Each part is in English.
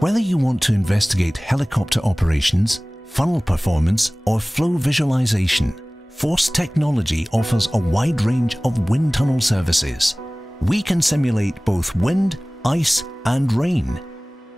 Whether you want to investigate helicopter operations, funnel performance or flow visualization, Force Technology offers a wide range of wind tunnel services. We can simulate both wind, ice and rain.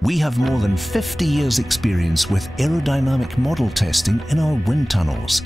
We have more than 50 years experience with aerodynamic model testing in our wind tunnels.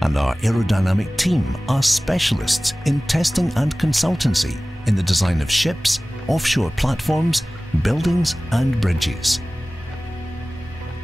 And our aerodynamic team are specialists in testing and consultancy in the design of ships, offshore platforms, buildings and bridges.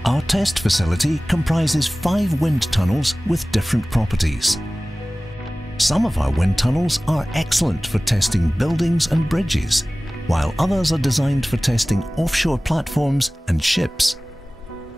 Our test facility comprises five wind tunnels with different properties. Some of our wind tunnels are excellent for testing buildings and bridges, while others are designed for testing offshore platforms and ships.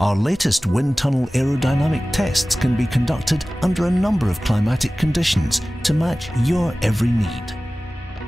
Our latest wind tunnel aerodynamic tests can be conducted under a number of climatic conditions to match your every need.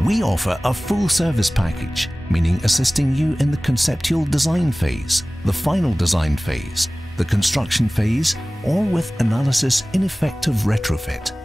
We offer a full service package, meaning assisting you in the conceptual design phase, the final design phase, the construction phase, or with analysis in effective retrofit.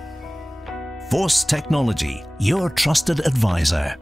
Force Technology, your trusted advisor.